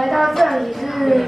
来到这里是因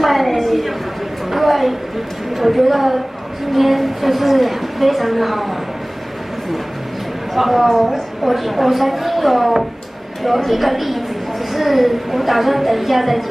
为，因为我觉得今天就是非常的好玩。我我我曾经有有一个例子，只是我打算等一下再讲。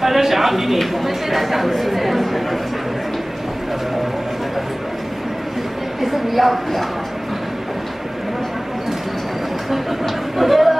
大家想要听你？还是不要不要。我觉得，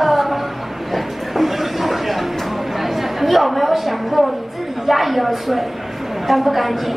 你有没有想过你自己家里的水干不干净？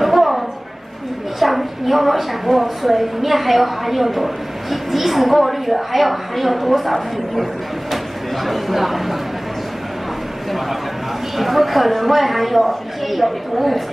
如果你想，你有没有想过水里面还有含有多，即即使过滤了，还有含有多少菌物？不可能会含有一些有毒物质，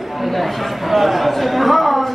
然后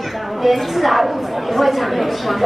连致癌物质也会藏有其中，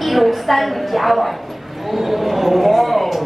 例如三乳甲烷。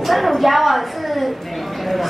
三乳甲烷是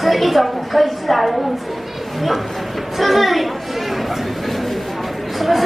是一种可以致癌的物质，是不是？是不是？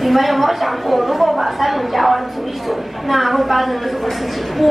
你们有没有想过，如果把三乳甲烷煮一煮，那会发生什么事情？哇！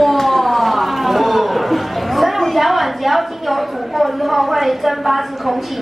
小碗只要经油煮过之后，会蒸发至空气，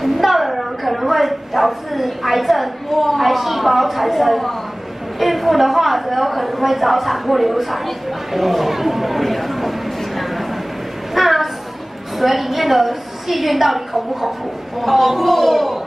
闻到的人可能会导致癌症、癌细胞产生。孕妇的话，则有可能会早产或流产。那水里面的细菌到底恐不恐怖？恐怖。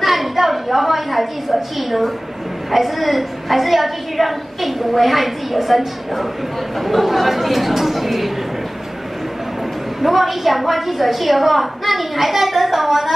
那你到底要换一台净水器呢，还是还是要继续让病毒危害你自己的身体呢？如果你想换净水器的话，那你还在等什么呢？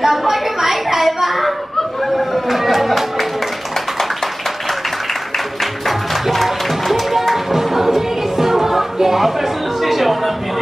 赶快去买一台吧！好，再次谢谢我们的米粒，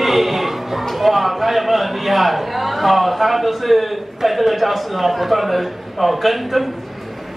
哇，他有没有很厉害？哦，他都是在这个教室哦，不断的哦跟跟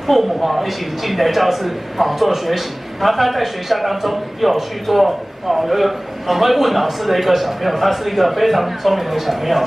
父母哦一起进来教室哦做学习，然后他在学校当中又有去做哦有有很会问老师的一个小朋友，他是一个非常聪明的小朋友，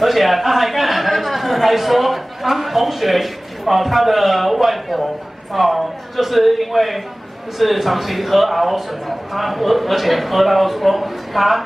而且他还刚才还还说他同学哦他的外婆哦就是因为。就是长期喝熬水哦，他而而且喝到说他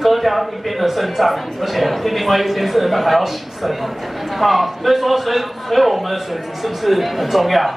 割掉一边的肾脏，而且另外一边肾脏还要洗肾哦，好，所以说所以所以我们的水质是不是很重要？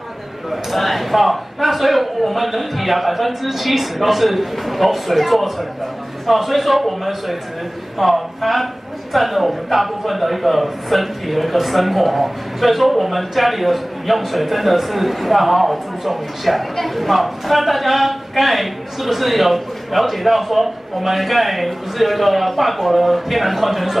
对，好，那所以我们人体啊百分之七十都是由水做成的，哦，所以说我们水质哦它。占了我们大部分的一个身体的一个生活哦，所以说我们家里的饮用水真的是要好好注重一下。好，那大家刚才是不是有了解到说，我们刚才不是有一个法国的天然矿泉水？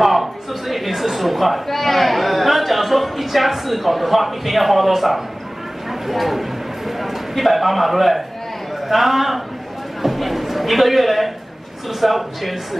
好，是不是一瓶四十五块？对。那假如说一家四口的话，一天要花多少？一百八嘛，对不对？对。然后一个月嘞？是不是要五千四？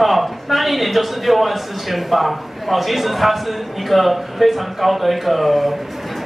哦，那一年就是六万四千八。哦，其实它是一个非常高的一个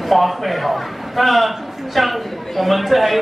花费哈。那像我们这台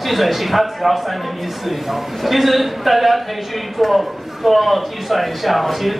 净水器，它只要三年一次哦。其实大家可以去做做计算一下哦。其实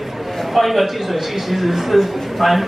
换一个净水器其实是蛮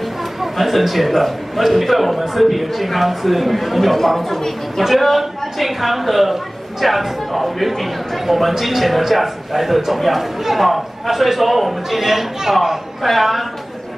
蛮省钱的，而且对我们身体的健康是很有帮助。我觉得健康的。价值哦，远比我们金钱的价值来的重要哦。那所以说，我们今天哦，大家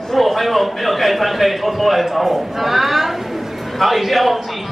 如果还有没有盖章，可以偷偷来找我。好，好，一定要忘记。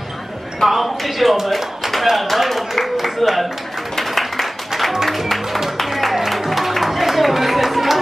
好，谢谢我们，呃，欢迎我们主持人。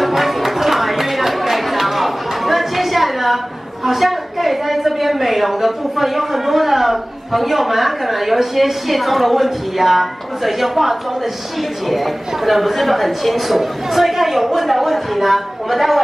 好还愿意让你盖章哦。那接下来呢？好像可以在这边美容的部分，有很多的朋友们，他可能有一些卸妆的问题呀，或者一些化妆的细节，可能不是很清楚。所以看有问的问题呢，我们待会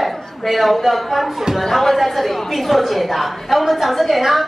美容的关主呢，他会在这里一并做解答。来，我们掌声给他。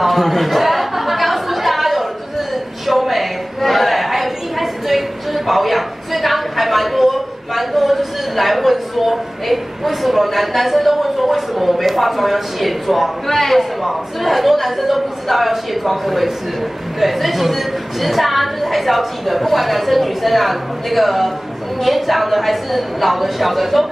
刚刚是不是大家有就是修眉？对，还有就一开始最就是保养，所以刚刚还蛮多蛮多就是来问说，哎，为什么男男生都问说，为什么我没化妆要卸妆？对，为什么？是不是很多男生都不知道要卸妆这回事？对，所以其实其实大家就是还是要记得，不管男生女生啊，那个年长的还是老的小的，都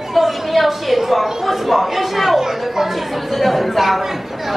都一定要卸妆。为什么？因为现在我们的空气是不是真的很脏？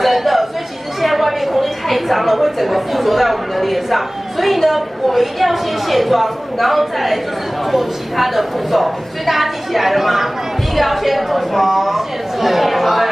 真的，所以其实现在外面空气太脏了，会整个附着在我们的脸上。所以呢，我们一定要先卸妆，然后再来就是做其他的步骤。所以大家记起来了吗？第一个要先做什么？卸妆。对，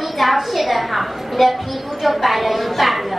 你只要卸得好，你的皮肤就白了一半了。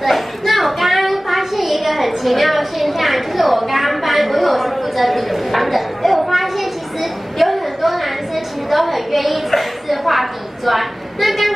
对，那我刚刚发现一个很奇妙的现象，就是我刚刚班，因为我是负责底妆的，哎，我发现其实有很多男生其实都很愿意尝试画底妆。那刚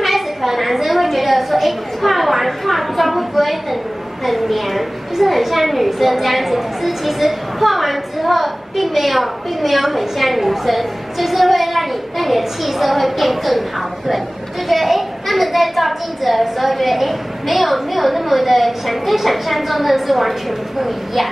男生会觉得说，哎，化完化妆会不会很很娘，就是很像女生这样子？可是其实化完之后，并没有，并没有很像女生，就是会让你让你的气色会变更好，对，就觉得哎，他们在照镜子的时候，觉得哎，没有没有那么的想跟想象中的是完全不一样，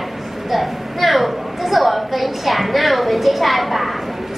对。那这是我分享，那我们接下来把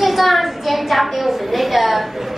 最重要的时间交给我们那个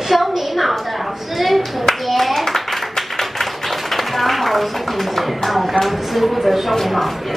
修眉毛的老师品杰。大家好，我是品杰。那我刚刚是负责修眉毛边。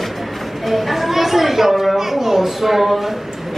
诶，刚刚就是有人问我说，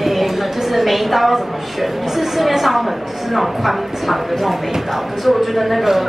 诶，就是眉刀要怎么选？是市面上有很就是那种宽长的那种眉刀，可是我觉得那个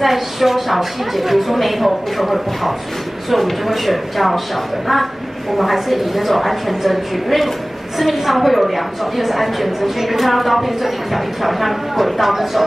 在修小细节，比如说眉头部分会不好处理，所以我们就会选比较小的。那我们还是以那种安全针具，因为市面上会有两种，一个是安全针具，你看到刀片这一条一条像轨道那种，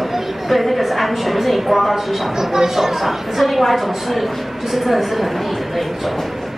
对，那个是安全，就是你刮到其实小朋友不会受伤。可是另外一种是，就是真的是很利的那一种。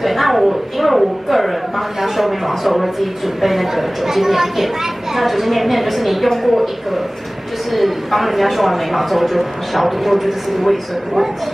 对，那我因为我个人帮人家修眉毛的时候，我会自己准备那个酒精棉片。那酒精棉片就是你用过一个，就是帮人家修完眉毛之后就消毒，我觉得这是个卫生的问题。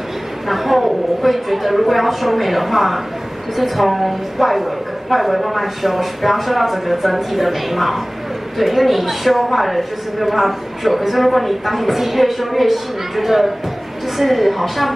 然后我会觉得，如果要修眉的话，就是从外围外围慢慢修，不要修到整个整体的眉毛。对，因为你修坏了就是没有办法补救。可是如果你当你自己越修越细，你觉得就是好像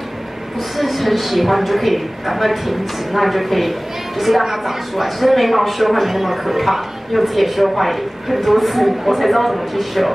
不是很喜欢，你就可以赶快停止，那你就可以就是让它长出来。其实眉毛修坏没那么可怕，因为我自己也修坏很多次，我才知道怎么去修。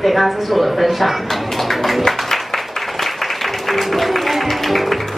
对，那这是我的分享。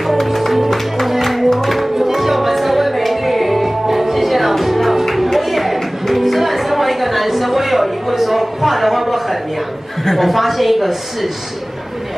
谢谢我们三位美女，谢谢老师。我也，虽然身为一个男生，我也会说画的会不会很娘？我发现一个事实，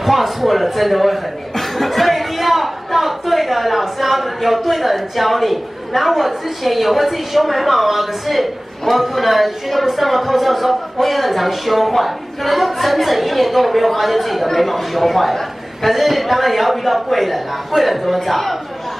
画错了真的会很娘，所以一定要到对的老师，要有对的人教你。然后我之前也会自己修眉毛啊，可是我可能学的不是那么透彻的时候，我也很常修坏，可能就整整一年都没有发现自己的眉毛修坏了。可是当然也要遇到贵人啊，贵人怎么找？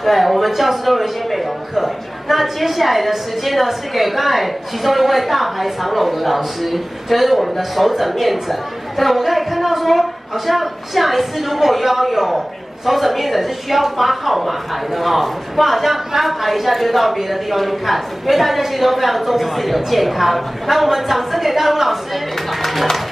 对我们教室都有一些美容课。那接下来的时间呢，是给刚才其中一位大牌长龙的老师，就是我们的手诊面诊。对，我刚才看到说，好像下一次如果要有手诊面诊是需要发号码牌的哦，不好像发牌一下就到别的地方去看，因为大家其实都非常重视自己的健康。那我们掌声给大龙老师。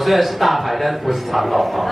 我虽然是大牌，但是不是长龙哦。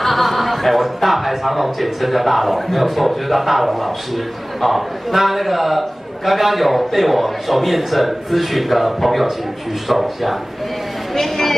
哎，我大牌长龙，简称叫大龙，没有错，我就叫大龙老师。啊，那那个刚刚有被我手面诊咨询的朋友，请举手一下。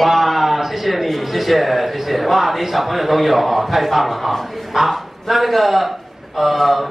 哇，谢谢你，谢谢，谢谢。哇，连小朋友都有哦，太棒了哈。好，那那个呃。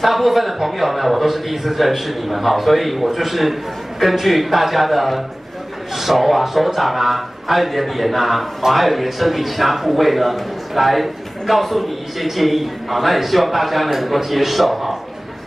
大部分的朋友呢，我都是第一次认识你们哈，所以我就是根据大家的手啊、手掌啊，还有你的脸啊，哦，还有你的身体其他部位呢，来告诉你一些建议啊。那也希望大家呢能够接受哈。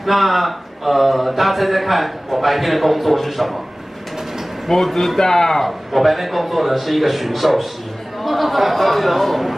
那呃，大家猜猜看，我白天的工作是什么？不知道。我白天工作呢是一个驯兽师。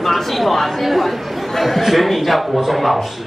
马戏团。全名叫国中老师。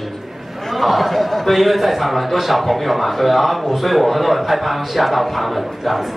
啊，对，因为在场很多小朋友嘛，对，然后我，所以我很多人害怕吓到他们这样子。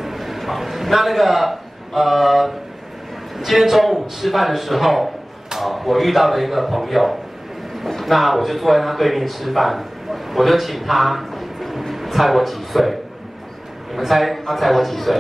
好，那那个呃，今天中午吃饭的时候，啊，我遇到了一个朋友，那我就坐在他对面吃饭，我就请他猜我几岁。你们猜他猜我几岁？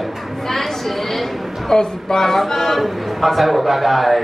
三十。二十八。他猜我大概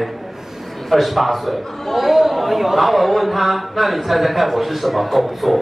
二十八岁。哦。然后我问他，那你猜猜看我是什么工作？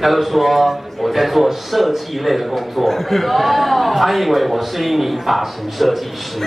他就说我在做设计类的工作。哦。他以为我是一名发型设计师。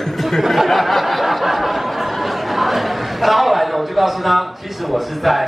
那后来呢，我就告诉他，其实我是在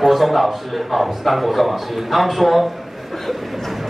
国中老师，啊，我是当国中老师。他们说，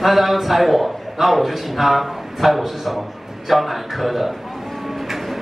那他要猜我，然后我就请他猜我是什么，教哪一科的？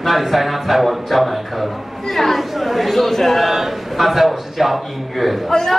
那你猜他猜我教哪一科？自然数学。他猜我是教音乐的。哎呀！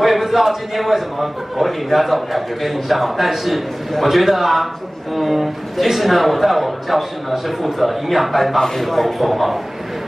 我也不知道今天为什么我会给人家这种感觉跟印象哦，但是我觉得啊，嗯，其实呢，我在我们教室呢是负责营养班方面的工作哈。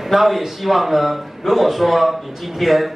那我也希望呢，如果说你今天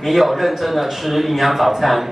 你有认真的吃营养早餐，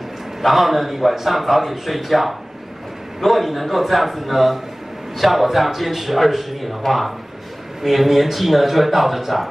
然后呢，你晚上早点睡觉，如果你能够这样子呢，像我这样坚持二十年的话，你的年纪呢就会倒着长，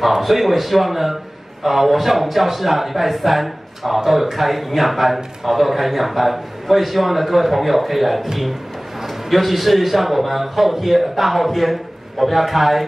啊，所以我也希望呢，呃，我像我们教室啊，礼拜三。啊，都有开营养班，啊，都有开营养班。我也希望呢，各位朋友可以来听，尤其是像我们后天、大后天，我们要开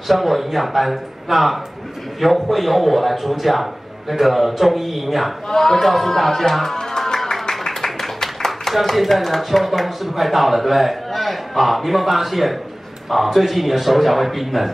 生活营养班，那由会由我来主讲那个中医营养，会告诉大家。像现在呢，秋冬是不是快到了，对不对？对。啊，你有没有发现？啊，最近你的手脚会冰冷？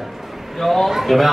有。有没有？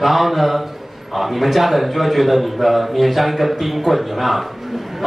然后呢？啊，你们家的人就会觉得你的脸像一根冰棍，有没有？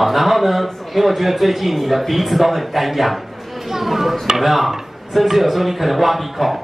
啊，然后呢，因为我觉得最近你的鼻子都很干痒，有没有？甚至有时候你可能挖鼻孔，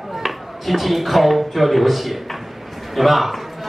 轻轻一抠就流血，有没有？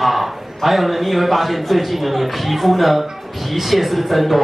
啊，还有呢，你也会发现最近呢，你的皮肤呢，皮屑是不是增多？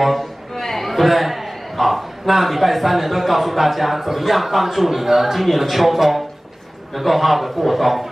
对，对不对？好，那礼拜三呢，都会告诉大家怎么样帮助你呢，今年的秋冬能够好好的过冬。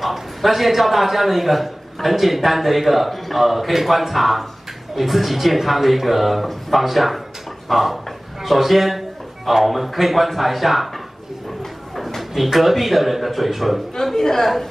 好，那现在教大家的一个。很简单的一个呃，可以观察你自己健康的一个方向啊。首先啊，我们可以观察一下你隔壁的人的嘴唇。隔壁的人。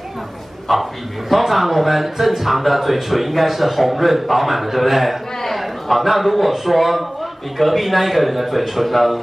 好，通常我们正常的嘴唇应该是红润饱满的，对不对？对。好，那如果说你隔壁那一个人的嘴唇呢，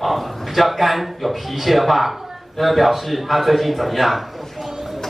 啊，比较干有皮屑的话，那表示他最近怎么样？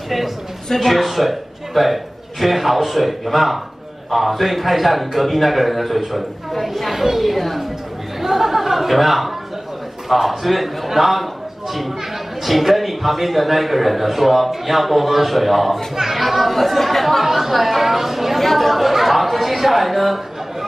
缺水。缺水。对，缺好水有没有？啊，所以看一下你隔壁那个人的嘴唇，有没有？啊，是不是？然后请请跟你旁边的那一个人呢说，你要多喝水哦。好，那接下来呢？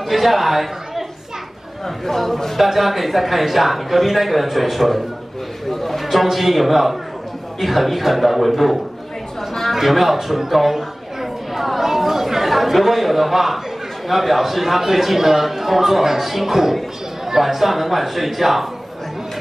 接下来，大家可以再看一下你隔壁那个人嘴唇中间有没有一横一横的纹路？有没有唇沟？如果有的话，那表示他最近呢工作很辛苦，晚上很晚睡觉，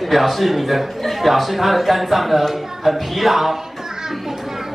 表示你的表示他的肝脏呢很疲劳，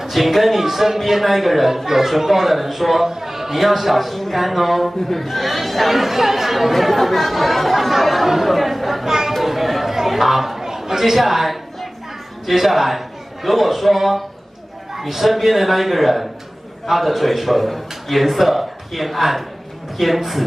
请跟你身边那一个人有唇膏的人说，你要小心肝哦。好，那接下来，接下来，如果说你身边的那一个人。他的嘴唇颜色偏暗、偏紫，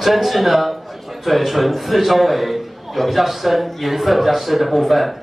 甚至呢，嘴唇四周围有比较深颜色比较深的部分，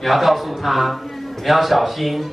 你要告诉他，你要小心，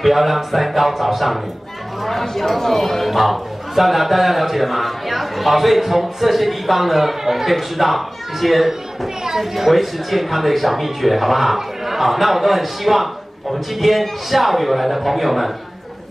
不要让三高找上你。好，这样大家了解了吗？好，所以从这些地方呢，我们可以知道一些维持健康的小秘诀，好不好？好，那我都很希望我们今天下午有来的朋友们。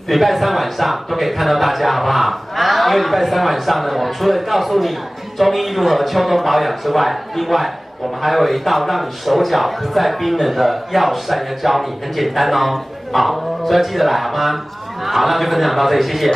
礼拜三晚上都可以看到大家，好不好？因为礼拜三晚上呢，我除了告诉你中医如何秋冬保养之外，另外我们还有一道让你手脚不再冰冷的药膳要教你，很简单哦。好，所以要记得来，好吗？好，那就分享到这里，谢谢。